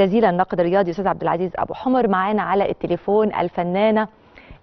جزيلا الناقد الرياضي أستاذ عبد العزيز أبو حمر معانا على التليفون الفنانة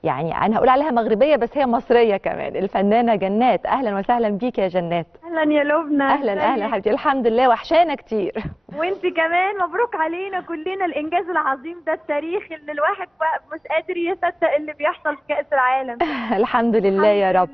يعني أنا هقول عليها مغربية بس هي مصرية كمان الفنانة جنات أهلا وسهلا بيك يا جنات. أهلا يا لبنى. أهلا أهلا حبيبتي الحمد لله وحشانا كتير. وانت كمان مبروك علينا كلنا الإنجاز العظيم ده التاريخ اللي الواحد مش قادر يصدق اللي بيحصل في كأس العالم. الحمد لله يا رب.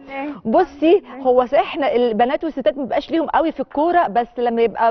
بصي هو صحيح إحنا البنات والستات ما بيبقاش ليهم قوي في الكورة بس لما يبقى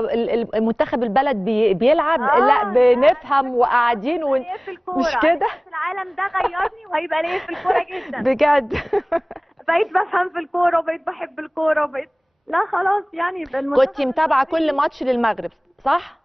المنتخب البلد بي بيلعب آه، لا لا، بنفهم وقاعدين ون... مش كده؟ كأس العالم ده غيرني وهيبقى ليا في الكورة جدا. بجد. بقيت بفهم في الكورة وبقيت بحب الكورة وبقيت لا خلاص يعني كنت متابعة كل ماتش للمغرب. صح؟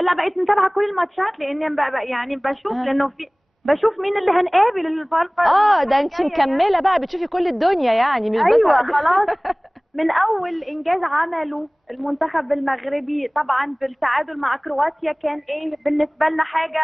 لا بقيت متابعة كل الماتشات لأن يعني بشوف آه. لأنه في بشوف مين اللي هنقابل الفرقه آه ده انت الجاية يعني. مكملة بقى بتشوفي كل الدنيا يعني مش بس أيوه خلاص من أول إنجاز عمله المنتخب المغربي طبعا بالتعادل مع كرواتيا كان إيه بالنسبة لنا حاجة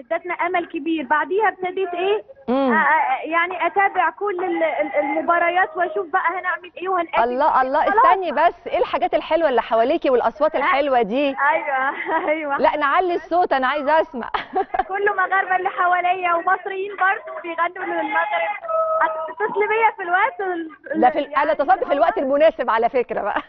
ادتنا امل كبير. بعديها ابتديت إيه؟ مم. آه، آه، يعني اتابع كل ال- ال- المباريات واشوف بقى هنعمل إيه وهنقابل الله الله. استني بس. إيه الحاجات الحلوة اللي حواليكي والأصوات الحلوة دي؟ أيوه أيوه. لا نعلي الصوت أنا عايزة أسمع. كله مغاربه اللي حواليا ومصريين برضه بيغنوا للمغرب. هتتصل بيا في الوقت ال- ده في ال- أنا اتصلت في الوقت المناسب على فكرة بقى.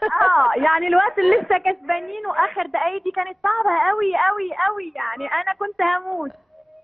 آه يعني الوقت اللي لسه كسبانين واخر دقايق دي كانت صعبة قوي قوي قوي يعني أنا كنت هموت.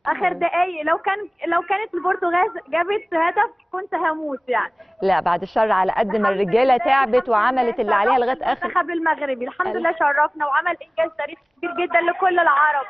آخر دقايق. لو كان لو كانت البرتغال جابت هدف كنت هموت يعني. لا بعد الشر على قد ما الرجالة تعبت وعملت اللي عليها لغاية اخر المنتخب المغربي. الحمد. لله شرفنا وعمل إنجاز تاريخي كبير جدا لكل العرب.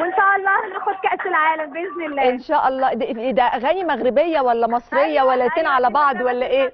وإن شاء الله ناخد كأس العالم بإذن الله. إن شاء الله. ده, ده أغاني مغربية ولا مصرية أيوة، ولا الاتنين أيوة، على بعض ولا إيه.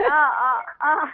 آه آه آه.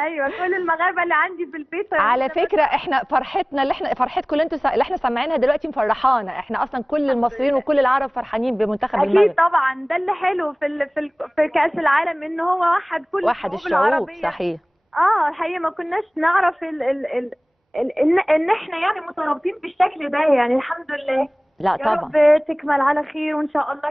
أيوه كل المغاربة اللي عندي في البيت. على فكرة إحنا فرحتنا اللي إحنا فرحتكم اللي أنتوا اللي إحنا سامعينها دلوقتي مفرحانا. إحنا أصلا كل المصريين وكل العرب فرحانين بمنتخب أكيد المغرب. طبعا. ده اللي حلو في ال... في, ال... في كأس العالم إن هو وحد كل واحد الشعوب الشعوب العربية. صحيح. آه الحقيقة ما كناش نعرف ال... ال... ال... ان ان إحنا يعني مترابطين بالشكل ده يعني الحمد لله. لا يا طبعا. رب تكمل على خير وإن شاء الله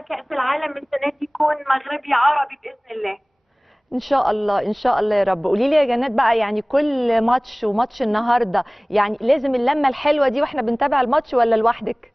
كأس العالم السنة دي يكون مغربي عربي بإذن الله. إن شاء الله إن شاء الله يا رب. قولي لي يا جنات بقى يعني كل ماتش وماتش النهارده يعني لازم اللمة الحلوة دي وإحنا بنتابع الماتش ولا لوحدك؟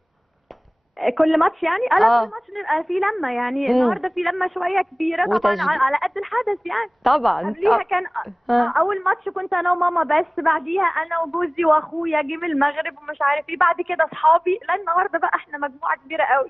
كل ماتش يعني آه لا آه. كل ماتش نبقى فيه لمة يعني مم. النهارده في لمة شوية كبيرة طبعا وتشجيع. على قد الحدث يعني طبعا قبليها آه. كان آه. أول ماتش كنت أنا وماما بس بعديها أنا وجوزي وأخويا جه من المغرب ومش عارف إيه بعد كده أصحابي لا النهارده بقى إحنا مجموعة كبيرة قوي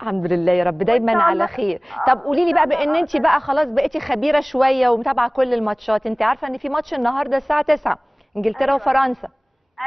الحمد لله يا رب دايما على. خير آه، طب قولي لي بقى بإن. انت بقى خلاص بقيتي خبيرة شوية ومتابعة كل الماتشات انت عارفة إن في ماتش النهارده الساعة 9 إنجلترا أيوة. وفرنسا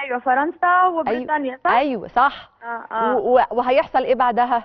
أيوه فرنسا وبريطانيا صح؟ أيوه صح. آه آه. و- و- وهيحصل إيه بعدها؟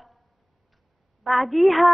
بعديها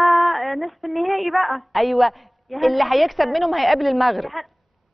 آه، نصف النهائي بقى. أيوه اللي هيكسب منهم هيقابل المغرب.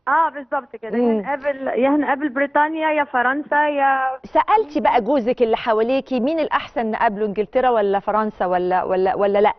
آه بالظبط كده. يا هنقابل يا هنقابل بريطانيا يا فرنسا يا سألتي بقى جوزك اللي حواليكي مين الأحسن نقابله إنجلترا ولا فرنسا ولا ولا ولا لأ؟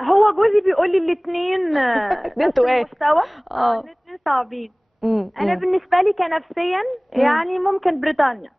هو جوزي بيقول لي الاثنين أنتوا إيه؟ مستوى آه. الاثنين صعبين. أنا بالنسبة لي كنفسيا. يعني ممكن بريطانيا.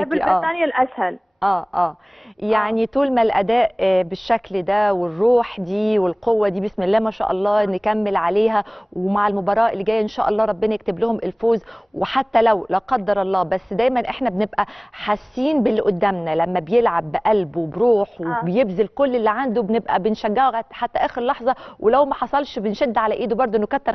آه. بريطانيا الأسهل. آه آه. يعني طول ما الأداء آه، بالشكل ده والروح دي والقوة دي بسم الله ما شاء الله نكمل عليها ومع المباراة اللي جاية إن شاء الله ربنا يكتب لهم الفوز وحتى لو لا قدر الله بس دايما إحنا بنبقى حاسين باللي قدامنا لما بيلعب بقلب وبروح آه. وبيبذل كل اللي عنده بنبقى بنشجعه حتى آخر لحظة ولو ما حصلش بنشد على إيده برضه انه كتر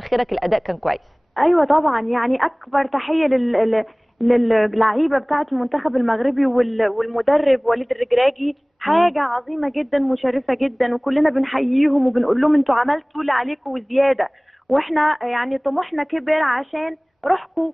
خيرك الأداء كان كويس. أيوه طبعا. يعني أكبر تحية لل- للعيبة بتاعه المنتخب المغربي وال- والمدرب وليد الرجراجي. حاجة عظيمة جدا مشرفة جدا وكلنا بنحييهم وبنقول لهم أنتوا عملتوا اللي عليكم وزيادة. وإحنا يعني طموحنا كبر عشان روحكم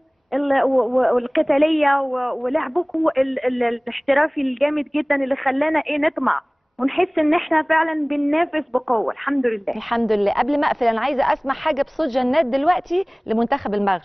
والقتالية ولعبكم ال- ال- الاحترافي الجامد جدا اللي خلانا إيه نطمع ونحس إن إحنا فعلا بننافس بقوة. الحمد لله. الحمد لله. قبل ما أقفل أنا عايزة أسمع حاجة بصوت جنات دلوقتي لمنتخب المغرب.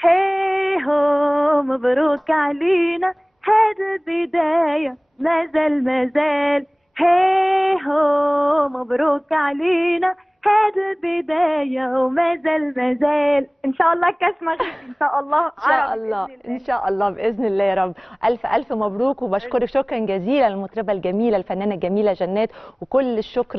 هي هو مبروك علينا. هذا البداية ما زال ما زال هي هو مبروك علينا. هذا البداية وما زال ما زال. إن شاء الله كاس مغرب إن شاء الله. إن شاء الله بإذن إن شاء الله بإذن الله يا رب. ألف ألف مبروك وبشكرك. شكرا جزيلا للمطربة الجميلة الفنانة الجميلة جنات. وكل الشكر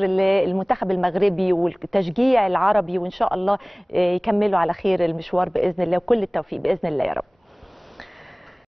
للمنتخب المغربي والتشجيع العربي. وإن شاء الله آه، يكملوا على خير المشوار بإذن الله. وكل التوفيق بإذن الله يا رب.